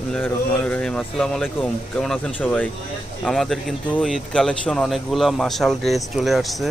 বিসমুল্লাহ রহমান রহিম আসসালামু আলাইকুম। কেমন আছেন সবাই? আমাদের কিন্তু ঈদ কালেকশন অনেকগুলা মাশাল ড্রেস চলে আসছে,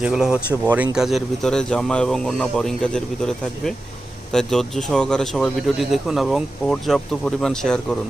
যেগুলো হচ্ছে বোরিং কাজের ভিতরে, জামা এবং অন্য বোরিং কাজের ভিতরে থাকবে। তাই ধৈর্য সহকারে সবাই ভিডিওটি দেখুন এবং পর্যাপ্ত পরিমাণ শেয়ার করুন।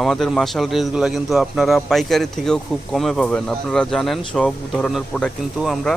আমাদের মাশাল ড্রেসগুলো কিন্তু আপনারা পাইকারি থেকেও খুব কমে পাবেন। আপনারা জানেন, সব ধরনের প্রোডাক্ট কিন্তু আমরা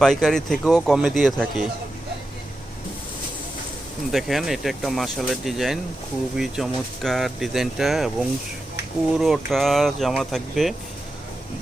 পাইকারি থেকেও কমে দিয়ে থাকি। দেখেন, এটা একটা মাশালের ডিজাইন। খুবই চমৎকার ডিজাইনটা এবং পুরোটা জামা থাকবে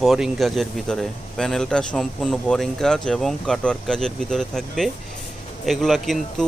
বোরিং কাজের ভিতরে। প্যানেলটা সম্পূর্ণ বোরিং কাজ এবং কাটওয়ার্ক কাজের ভিতরে থাকবে। এগুলা কিন্তু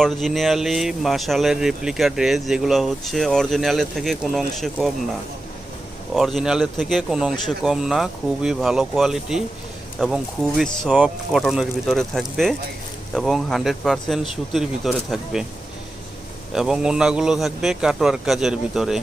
অরিজিনালি মাশালের রেপ্লিকা ড্রেস, যেগুলো হচ্ছে অরিজিনালের থেকে কোনো অংশে কম না। অরিজিনালের থেকে কোনো অংশে কম না, খুবই ভালো কোয়ালিটি এবং খুবই সফট কটনের ভিতরে থাকবে। এবং হান্ড্রেড পারসেন্ট সুতির ভিতরে থাকবে এবং ওনাগুলো থাকবে কাটোয়ার কাজের ভিতরে।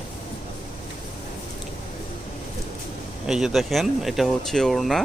এই যে দেখেন, এটা হচ্ছে ওড়না।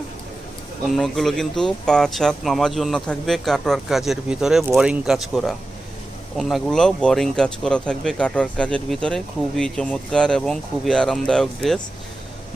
অন্যগুলো কিন্তু পাঁচ হাত নামাজি ওড়না থাকবে কাটোয়ার কাজের ভিতরে, বোরিং কাজ করা। ওড়নাগুলোও বোরিং কাজ করা থাকবে কাটোয়ার কাজের ভিতরে। খুবই চমৎকার এবং খুবই আরামদায়ক ড্রেস।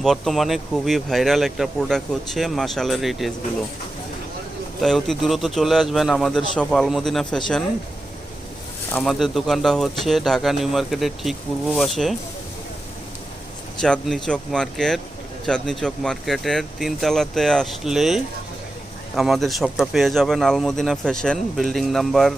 বর্তমানে খুবই ভাইরাল একটা প্রোডাক্ট হচ্ছে মাসালের এই ড্রেসগুলো। তাই অতি দ্রুত চলে আসবেন আমাদের সব আলমদিনা ফ্যাশন আমাদের দোকানটা হচ্ছে ঢাকা নিউ মার্কেটের ঠিক পূর্ব পাশে। চাঁদনি চক মার্কেট। চাঁদনি চক মার্কেটের তিনতলাতে আসলেই আমাদের শপটা পেয়ে যাবেন আলমদিনা ফ্যাশন বিল্ডিং নাম্বার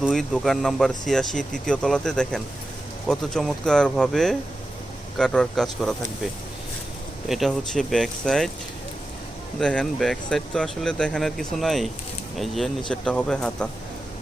দুই, দোকান নাম্বার ছিয়াশি, তৃতীয় তলাতে দেখেন কত চমৎকারভাবে কাটওয়ার কাজ করা থাকবে। এটা হচ্ছে ব্যাক সাইড দেখেন ব্যাক সাইড তো আসলে দেখানোর কিছু নাই। এই যে নিচেরটা হবে হাতা।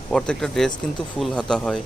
প্রত্যেকটা ড্রেস কিন্তু ফুল হাতা হয়।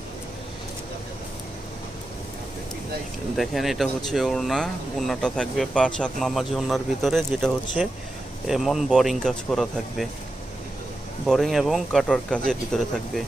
দেখেন, এটা হচ্ছে ওড়না। ওড়নাটা থাকবে পাঁচ হাত নামাজি ওড়নার ভিতরে, যেটা হচ্ছে এমন বোরিং কাজ করা থাকবে। বোরিং এবং কাটার কাজের ভিতরে থাকবে।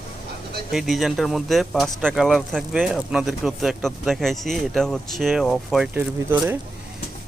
এই ডিজাইনটার মধ্যে পাঁচটা কালার থাকবে। আপনাদেরকেও তো একটা দেখাইছি। এটা হচ্ছে অফ হোয়াইটের ভিতরে।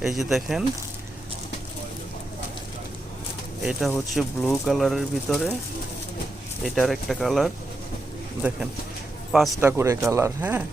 এই যে দেখেন এটা হচ্ছে ব্লু কালারের ভিতরে। এটার একটা কালার। দেখেন, পাঁচটা করে কালার হ্যাঁ?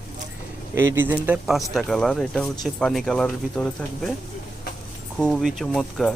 এই ডিজাইনটায় পাঁচটা কালার। এটা হচ্ছে পানি কালারের ভিতরে থাকবে। খুবই চমৎকার।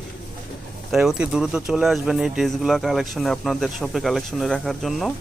তাই অতি দ্রুত চলে আসবেন এই ড্রেসগুলো কালেকশনে, আপনাদের শপে কালেকশনে রাখার জন্য।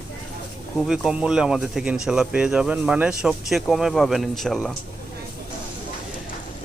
খুবই কম মূল্যে আমাদের থেকে ইনশাল্লাহ পেয়ে যাবেন। মানে সবচেয়ে কমে পাবেন ইনশাল্লাহ।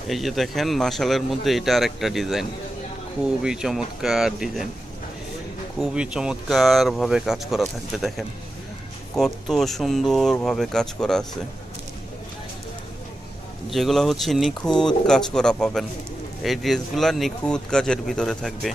এই যে দেখেন, মাশালের মধ্যে এটা আর একটা ডিজাইন। খুবই চমৎকার ডিজাইন। খুবই চমৎকারভাবে কাজ করা থাকবে, দেখেন। কত সুন্দরভাবে কাজ করা আছে। যেগুলো হচ্ছে নিখুঁত কাজ করা পাবেন। এই ড্রেসগুলো নিখুঁত কাজের ভিতরে থাকবে।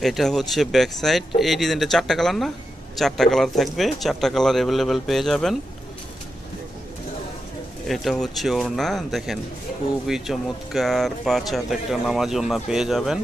এটা হচ্ছে ব্যাক সাইড এই ডিজাইনটা চারটা কালার না? চারটা কালার থাকবে। চারটা কালার অ্যাভেলেবেল পেয়ে যাবেন। এটা হচ্ছে ওড়না, দেখেন। খুবই চমৎকার পাঁচ হাত একটা নামাজ ওড়না পেয়ে যাবেন।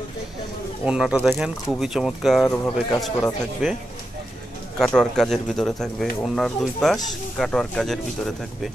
ওড়নাটা দেখেন, খুবই চমৎকারভাবে কাজ করা থাকবে। কাটোয়ার কাজের ভিতরে থাকবে। ওড়নার দুই পাশ কাটোয়ার কাজের ভিতরে থাকবে।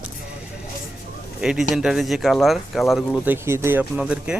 এই ডিজাইনটার যে কালার, কালারগুলো দেখিয়ে দিই আপনাদেরকে।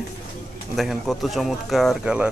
দেখেন কত চমৎকার কালার।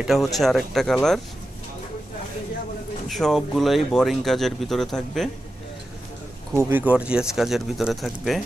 এটা হচ্ছে আরেকটা কালার। সবগুলোই বোরিং কাজের ভিতরে থাকবে। খুবই গর্জিয়াস কাজের ভিতরে থাকবে।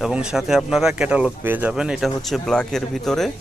এবং সাথে আপনারা ক্যাটালগ পেয়ে যাবেন। এটা হচ্ছে ব্ল্যাকের ভিতরে।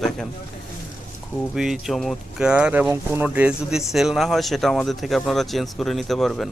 দেখেন খুবই চমৎকার এবং কোনো ড্রেস যদি সেল না হয়, সেটা আমাদের থেকে আপনারা চেঞ্জ করে নিতে পারবেন।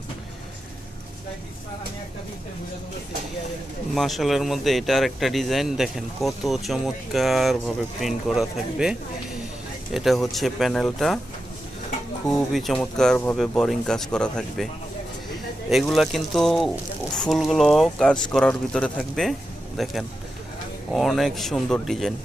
মার্শালের মধ্যে এটার একটা ডিজাইন, দেখেন কত চমৎকারভাবে প্রিন্ট করা থাকবে। এটা হচ্ছে প্যানেলটা, খুবই চমৎকারভাবে বোরিং কাজ করা থাকবে। এগুলা কিন্তু ফুলগুলো কাজ করার ভিতরে থাকবে, দেখেন অনেক সুন্দর ডিজাইন।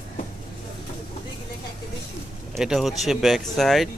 এটা হচ্ছে ব্যাক সাইড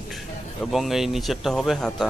এবং এই নিচেরটা হবে হাতা।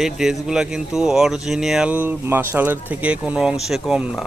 এই ড্রেসগুলা কিন্তু অরিজিনাল মাসালের থেকে কোনো অংশে কম না।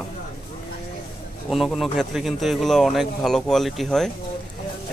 কোনো কোনো ক্ষেত্রে কিন্তু এগুলো অনেক ভালো কোয়ালিটি হয়।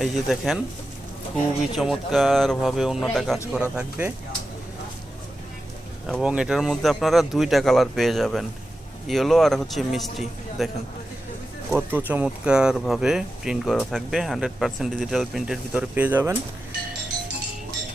এই যে দেখেন, খুবই চমৎকারভাবে অন্যটা কাজ করা থাকবে। এবং এটার মধ্যে আপনারা দুইটা কালার পেয়ে যাবেন, ইয়েলো আর হচ্ছে মিষ্টি, দেখেন। কত চমৎকারভাবে প্রিন্ট করা থাকবে। হান্ড্রেড পার্সেন্ট ডিজিটাল প্রিন্টের ভিতরে পেয়ে যাবেন।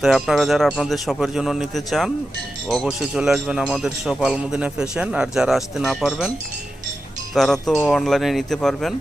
তাই আপনারা যারা আপনাদের শপের জন্য নিতে চান, অবশ্যই চলে আসবেন আমাদের শপ আলমুদিনা ফ্যাশন আর যারা আসতে না পারবেন, তারা তো অনলাইনে নিতে পারবেন।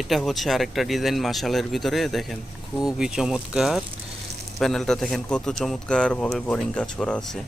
এটা হচ্ছে আরেকটা ডিজাইন মাশালের ভিতরে, দেখেন, খুবই চমৎকার। প্যানেলটা দেখেন, কত চমৎকারভাবে বোরিং কাজ করা আছে।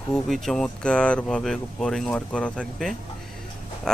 খুবই চমৎকারভাবে বোরিং ওয়ার্ক করা থাকবে।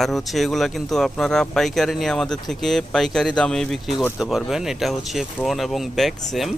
আর হচ্ছে এগুলা কিন্তু আপনারা পাইকারি নিয়ে আমাদের থেকে পাইকারি দামে বিক্রি করতে পারবেন। এটা হচ্ছে ফ্রন্ট এবং ব্যাক সেম।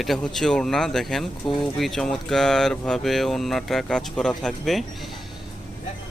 এটা হচ্ছে ওড়না, দেখেন খুবই চমৎকারভাবে ওড়নাটা কাজ করা থাকবে।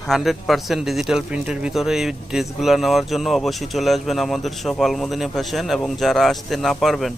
হান্ড্রেড পার্সেন্ট ডিজিটাল প্রিন্টের ভিতরে এই ড্রেসগুলো নেওয়ার জন্য অবশ্যই চলে আসবেন আমাদের সব আলমদিনে ফ্যাশন এবং যারা আসতে না পারবেন,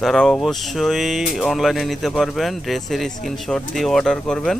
তারা অবশ্যই অনলাইনে নিতে পারবেন। ড্রেসের স্ক্রিনশট দিয়ে অর্ডার করবেন।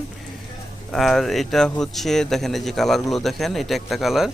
আর এটা হচ্ছে, দেখেন এই যে কালারগুলো দেখেন, এটা একটা কালার।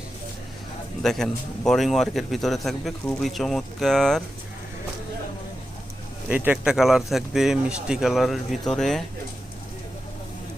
দেখেন বোরিং ওয়ার্কের ভিতরে থাকবে, খুবই চমৎকার। এটা একটা কালার থাকবে, মিষ্টি কালারের ভিতরে।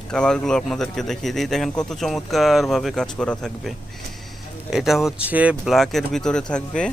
কালারগুলো আপনাদেরকে দেখিয়ে দিই। দেখেন কত চমৎকারভাবে কাজ করা থাকবে। এটা হচ্ছে ব্ল্যাকের ভিতরে থাকবে।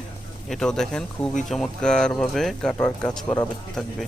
এটাও দেখেন, খুবই চমৎকারভাবে কাটার কাজ করা থাকবে।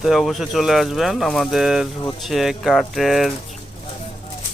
তো অবশ্যই চলে আসবেন। আমাদের হচ্ছে কার্টের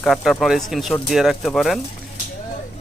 কার্ডটা আপনারা স্ক্রিনশট দিয়ে রাখতে পারেন।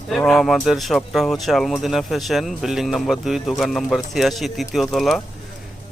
তো আমাদের শপটা হচ্ছে আলমদিনা ফ্যাশন বিল্ডিং নাম্বার দুই দোকান নাম্বার ছিয়াশি তৃতীয় তলা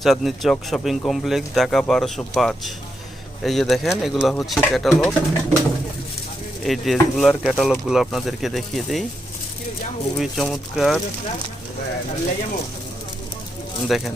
চাঁদনি চক শপিং কমপ্লেক্স ঢাকা বারোশো পাঁচ। এই যে দেখেন এগুলো হচ্ছে ক্যাটালগ এই ড্রেসগুলোর ক্যাটালগুলো আপনাদেরকে দেখিয়ে দিই। খুবই চমৎকার। দেখেন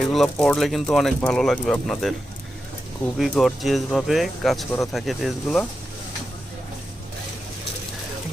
এগুলো পড়লে কিন্তু অনেক ভালো লাগবে আপনাদের। খুবই গর্জিয়াস ভাবে কাজ করা থাকে ড্রেসগুলো।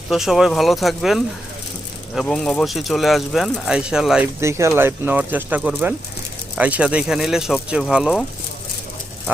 তো সবাই ভালো থাকবেন এবং অবশ্যই চলে আসবেন। আইসা লাইভ দেখে লাইভ নেওয়ার চেষ্টা করবেন। আইসা দেখে নিলে সবচেয়ে ভালো।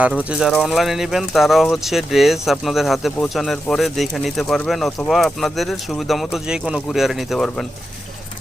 আর হচ্ছে যারা অনলাইনে নেবেন, তারাও হচ্ছে ড্রেস আপনাদের হাতে পৌঁছানোর পরে দেখে নিতে পারবেন অথবা আপনাদের সুবিধা মতো যে কোনো কুরিয়ারে নিতে পারবেন।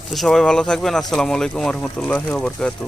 তো সবাই ভালো থাকবেন। আসসালামু আলাইকুম রহমতুল্লাহ ওবরকাতু